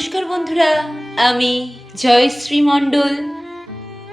নমস্কার বন্ধুরা, আমি জয়শ্রী মণ্ডল।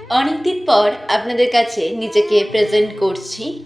অনেকদিন পর আপনাদের কাছে নিজেকে প্রেজেন্ট করছি।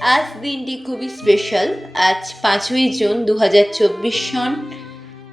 আজ দিনটি খুবই স্পেশাল আজ পাঁচই জুন দু চব্বিশ সন।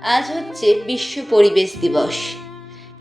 আজ হচ্ছে বিশ্ব পরিবেশ দিবস।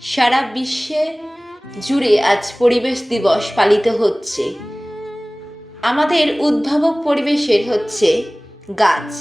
সারা বিশ্বে জুড়ে আজ পরিবেশ দিবস পালিত হচ্ছে। আমাদের উদ্ভাবক পরিবেশের হচ্ছে গাছ।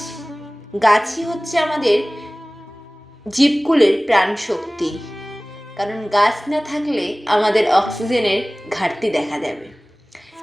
গাছই হচ্ছে আমাদের জীবকুলের প্রাণ শক্তি কারণ গাছ না থাকলে আমাদের অক্সিজেনের ঘাটতি দেখা দেবে।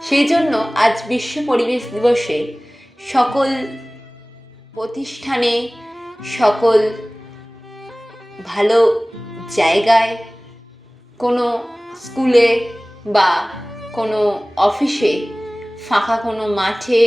সেই জন্য আজ বিশ্ব পরিবেশ দিবসে সকল প্রতিষ্ঠানে, সকল ভালো জায়গায়, কোনো স্কুলে বা কোনো অফিসে, ফাঁকা কোনো মাঠে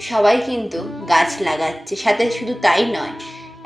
সবাই কিন্তু গাছ লাগাচ্ছে। সাথে শুধু তাই নয়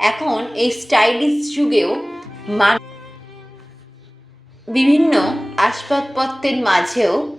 এখন এই স্টাইলিশ যুগেও মান বিভিন্ন আসবাবপত্রের মাঝেও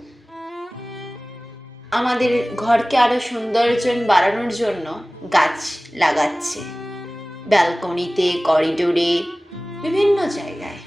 আমাদের ঘরকে আরও সৌন্দর্যন বাড়ানোর জন্য গাছ লাগাচ্ছে। ব্যালকনিতে, করিডোরে, বিভিন্ন জায়গায়।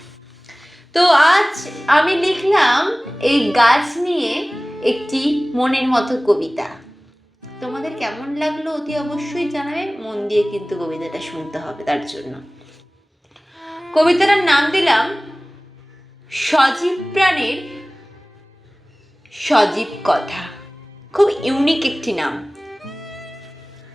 তো আজ আমি লিখলাম এই গাছ নিয়ে একটি মনের মতো কবিতা। তোমাদের কেমন লাগল অতি অবশ্যই জানাবে মন দিয়ে কিন্তু কবিতাটা শুনতে হবে তার জন্য। কবিতাটার নাম দিলাম, সজীব প্রাণের সজীব কথা। খুব ইউনিক একটি নাম।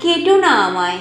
কেটো না আমায়,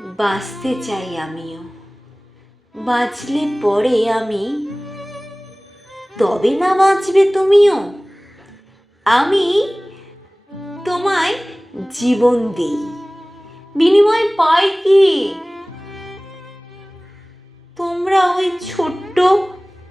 বাঁচতে চাই আমিও। বাঁচলে পরে আমি, তবে না বাঁচবে তুমিও। আমি তোমায় জীবন দিই। বিনিময় পাই কি? তোমরা ওই ছোট্ট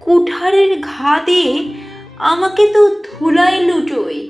কুঠারের ঘা দিয়ে আমাকে তো ধুলাই লুটোই।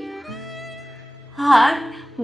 আর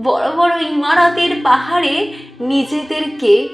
বড় বড় ইমারতের পাহাড়ে নিজেদেরকে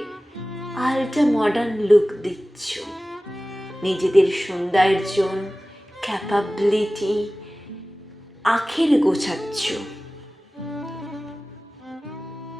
আলট্রা মডার্ন লুক দিচ্ছ। নিজেদের সৌন্দর্যন ক্যাপাবিলিটি আখের গোছাচ্ছ।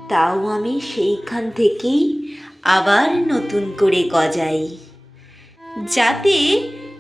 তাও আমি সেইখান থেকেই আবার নতুন করে গজাই। যাতে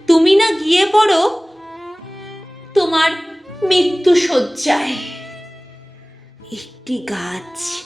তুমি না গিয়ে পড়ো, তোমার মৃত্যু শয্যায়। একটি গাছ,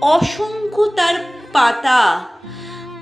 অসংখ্য তার পাতা,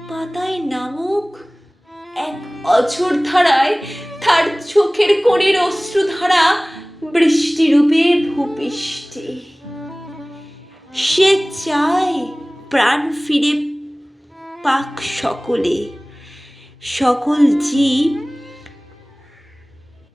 পাতায় নামক এক অঝোর ধারায় তার চোখের কোণের অশ্রুধারা বৃষ্টিরূপে ভূপৃষ্ঠে। সে চায় প্রাণ ফিরে পাক সকলে। সকল জীব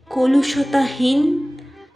কলুষতাহীন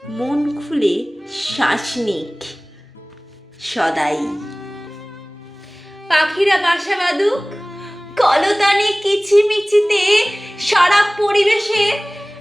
মন খুলে শ্বাস নিক সদাই। পাখিরা বাসা বাঁধুক, কলতানে কিচিমিচিতে সারা পরিবেশে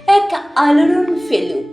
এক আলোড়ন ফেলুক।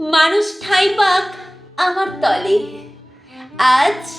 মানুষ ঠাঁই পাক আমার তলে। আজ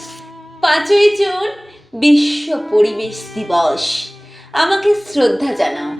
পাঁচই জুন, বিশ্ব পরিবেশ দিবস। আমাকে শ্রদ্ধা জানাও।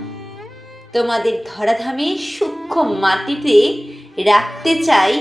তোমাদের ধরাধামে সূক্ষ্ম মাটিতে রাখতে চাই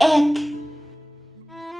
এক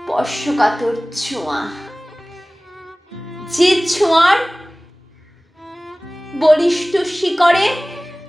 স্পর্শকাতর ছোঁয়া। যে ছোঁয়ার বলিষ্ঠ শিকড়ে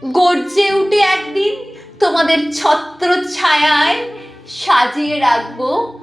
গর্জে উঠে একদিন তোমাদের ছত্র ছায়ায় সাজিয়ে রাখব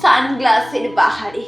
সানগ্লাসের বাহারে।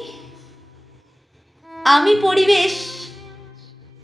আমি পরিবেশ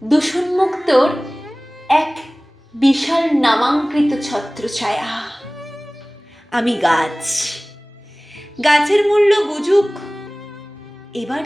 দূষণমুক্তর এক বিশাল নামাঙ্কৃত ছত্রছায়া আমি গাছ। গাছের মূল্য বুঝুক। এবার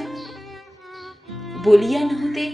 বলিয়ান হতে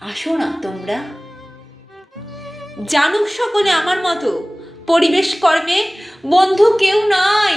আসো না তোমরা। জানুক সকলে আমার মতো। পরিবেশ কর্মে বন্ধু কেউ নাই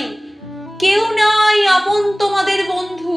কেউ নাই আপন তোমাদের বন্ধু।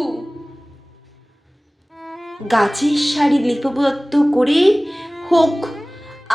গাছের শাড়ি লিপিবদ্ধ করে হোক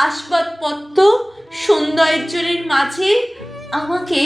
আসবাবপত্র সৌন্দর্যের মাঝে আমাকে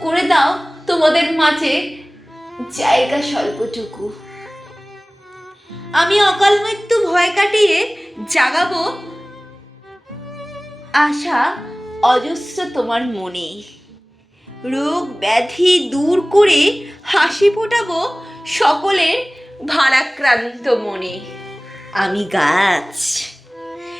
করে দাও তোমাদের মাঝে জায়গা স্বল্পটুকু। আমি অকাল মৃত্যু ভয় কাটিয়ে জাগাবো আশা অজস্র তোমার মনে। রোগ ব্যাধি দূর করে হাসি ফোটাবো সকলের ভারাক্রান্ত মনে। আমি গাছ।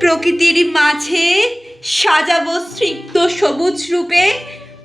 প্রকৃতির মাঝে সাজাবো স্নিগ্ধ সবুজ রূপে,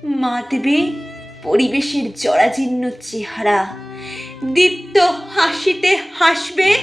মাতবে পরিবেশের জরাজীর্ণ চেহারা। দীপ্ত হাসিতে হাসবে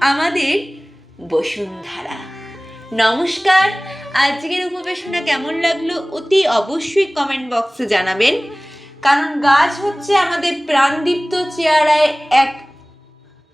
আমাদের বসুন্ধরা। নমস্কার। আজকের উপবেশনা কেমন লাগল অতি অবশ্যই কমেন্ট বক্সে জানাবেন। কারণ গাছ হচ্ছে আমাদের প্রাণদীপ্ত চেহারায় এক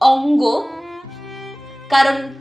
অঙ্গ। কারণ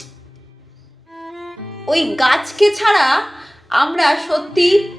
ওই গাছকে ছাড়া আমরা সত্যি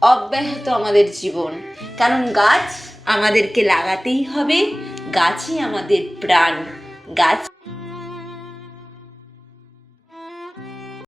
অব্যাহত আমাদের জীবন। কারণ গাছ আমাদেরকে লাগাতেই হবে, গাছই আমাদের প্রাণ। গাছ